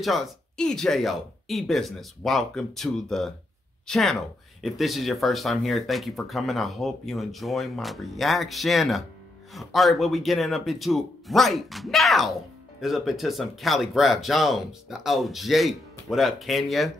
with y'all's EJO, e-business. Welcome to the channel. If this is your first time here, thank you for coming. I hope you enjoy my reaction. All right, what we getting up into right now is up into some Khaligraph Jones, the OG. What up, Kenya?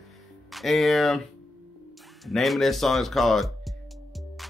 And name of this song is called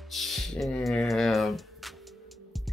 Champ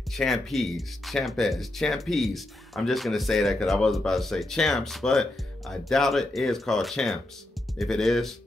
Champies, Champes, Champies. I'm just gonna say that because I was about to say champs, but I doubt it is called champs. If it is,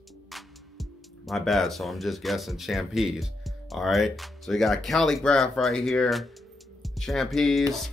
my bad. So I'm just guessing champies. All right. So we got Khaligraph right here. Champies.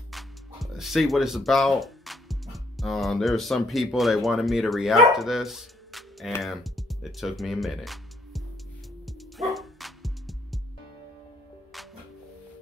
Let's see what it's about. Um, there were some people that wanted me to react to this, and it took me a minute.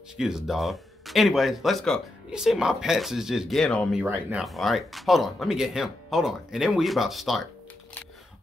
Excuse the dog. Anyways, let's go. You see my pets is just getting on me right now. All right, hold on. Let me get him. Hold on. And then we about to start.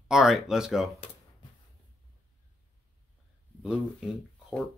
All right, let's go. Blue Ink Corp.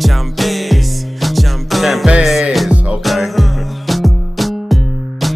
Champes, champes, Champes. Okay.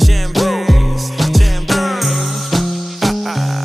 champes, champes.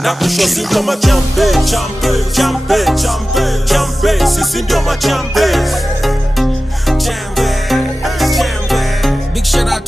Na kusho si ndo ma champes, champes, champes, champes, champes, sisi ndio ma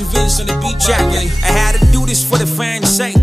Big shout to Vince on the beat jack. I had to do this for the fans' sake.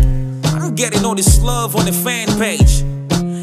I'm getting all this love on the fan page.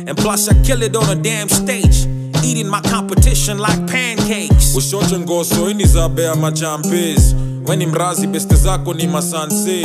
And plus, I kill it on a damn stage. Eating my competition like pancakes. Ushote ngoso ini za bea ma champes. Weni mrazi beste zako ni masanse.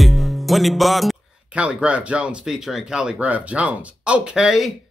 Weni babi Khaligraph Jones featuring Khaligraph Jones. Okay.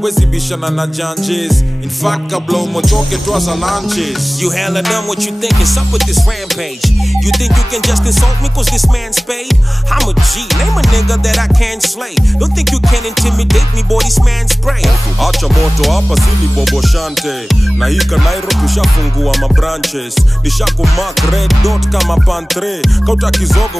Bishana na janjes. In fact kabla umotoke twaza lunches. You hella done what you think is up with this rampage. You think you can just insult me cause this man's paid? I'm a G, name a nigga that I can't slay. Don't think you can intimidate me, boy, this man's spray. acha moto hapa sili bobo shante na hika nairobi ushafungua mabranches nishakumak red dot kama pantre kauta kizogo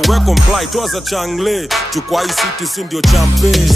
we comply twaza changle chukwa hii city si ndio champes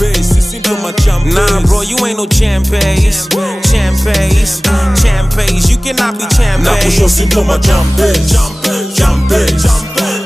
champes champes sisi ndio machampes Nah, bro, you ain't no champes. Champes, champes. You cannot be champagne. Nah, push na kusho champes. si ndio machampes champes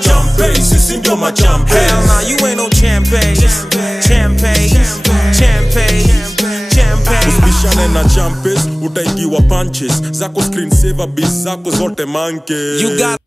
champes sisi ndio machampes Hell nah, you ain't no champes. Champes, champes, champes. bishane na champes utaingiwa punches zako screen saver bis zako zote manke You got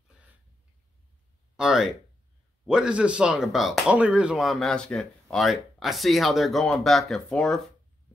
All right. What is this song about? Only reason why I'm asking, all right, I see how they're going back and forth.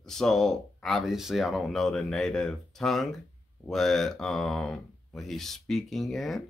So obviously I don't know the native tongue what um what he's speaking in.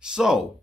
So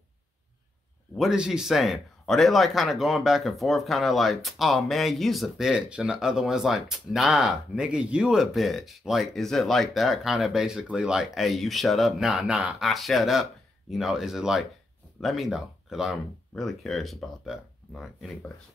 what is he saying? Are they like kind of going back and forth, kind of like, oh man, you's a bitch, and the other one's like, nah, nigga, you a bitch. Like, is it like that? Kind of basically like, hey, you shut up, nah, nah, I shut up. You know, is it like, let me know, cause I'm really curious about that. Like, anyways.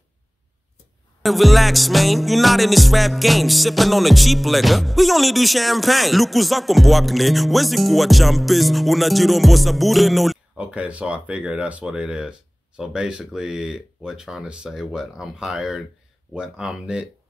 Relax, man. You're not in this rap game. Sipping on a cheap liquor. We only do champagne. luku zako mbwakne wezi kuwa champes unajirombosa bure na Okay, so I figure that's what it is. So basically, what trying to say, what I'm hired, what I'm knit.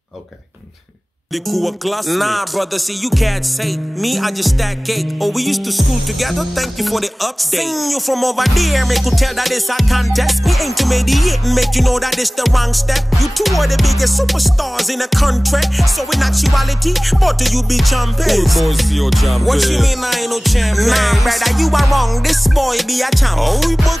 Okay. Nah, brother, see, you can't say me. I just stack cake. Oh, we used to school together. Thank you for the update. Seen you from over there, make you tell that it's a contest. Me aim to mediate and make you know that it's the wrong step. You two are the biggest superstars in the country. So in actuality, both of you be champions. boys sio champes. What you mean I ain't no champion? Nah, brother, you are wrong. This boy be a champ. Oh, we both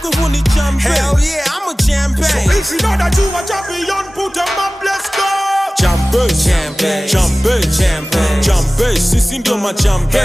for the champes. Hell yeah, I'm a champion. So If you know that you a champion, put them up, let's go. Champes, Champes. champes, Champes. champes, sisi ndio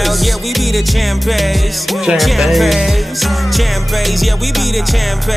Hell yeah, we be the champions. Champions. Champions. Yeah, we be the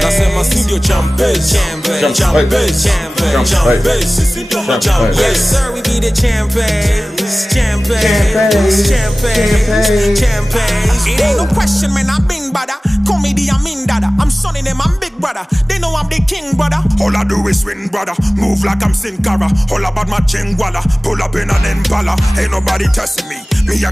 Nasema si champions. ndio champes. Champions. Champes, Champions. champes, sisi ndio machampes. Yes, sir, we be the champions. Champions. Champions. Champions. It ain't no question, man. I've been brother. Comedy, I'm in dada. I'm sonning them, I'm big brother. They know I'm the king, brother. All I do is win, brother. Move like I'm Sin Cara. All about my chingwala. Pull up in an Impala. Ain't nobody testing me. Me, I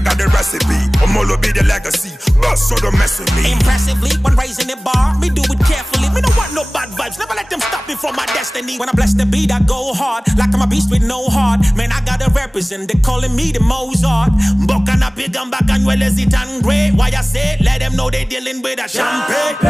got the recipe. I'm all be the legacy. Bust, so don't mess with me. Impressively, when raising the bar, me do it carefully. Me don't want no bad vibes. Never let them stop me from my destiny. When I bless the beat, I go hard. Like I'm a beast with no heart. Man, I gotta represent. They calling me the Mozart. Buck and a pig and back and well as it and great. Why I say, let them know they dealing with a champagne.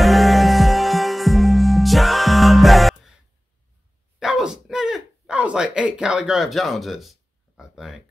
That was nigga. That was like eight Khaligraph Joneses, I think.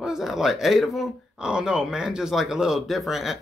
What is that? Like eight of them? I don't know, man. Just like a little different, eh,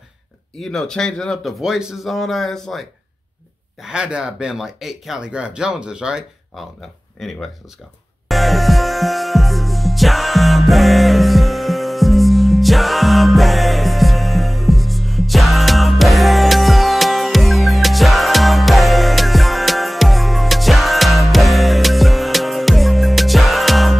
you know, changing up the voices on that. It's like had to have been like eight Khaligraph Joneses, right? I don't know. Anyway, let's go.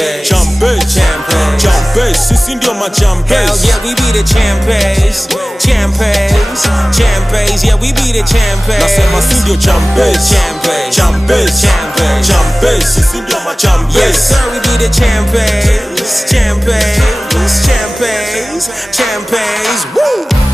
Champes, Champes. champes, Champes. champes. Sisi ndio Hell yeah, we be the champes. Champes. Champes. Yeah, we be the Nasema si champes. ndio champes. Champes. Champes, Champes. champes. Sisi ndio Yes, sir, we be the champes. Champes. Champes. Champes. Woo!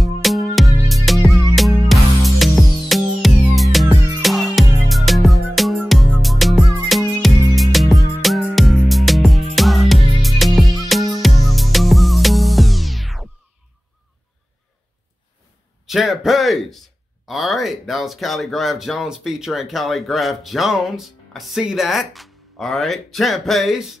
Champes. All right, that was Khaligraph Jones featuring Khaligraph Jones. I see that. All right, Champes.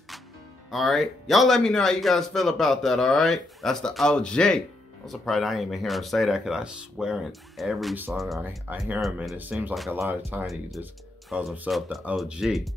All right, y'all let me know how you guys feel about that. All right, that's the OG. I'm surprised I didn't even hear him say that because I swear in every song I, I hear him and it seems like a lot of times he just calls himself the OG.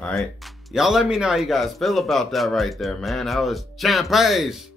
All right, y'all let me know how you guys feel about that right there, man. That was Champes.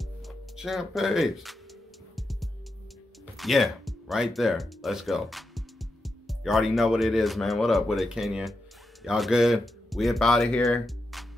Champes. Yeah, right there. Let's go. You already know what it is, man. What up with it, Kenya? Y'all good? We up out of here.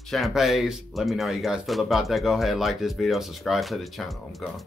Champagnes. Let me know how you guys feel about that. Go ahead, like this video, subscribe to the channel. I'm gone.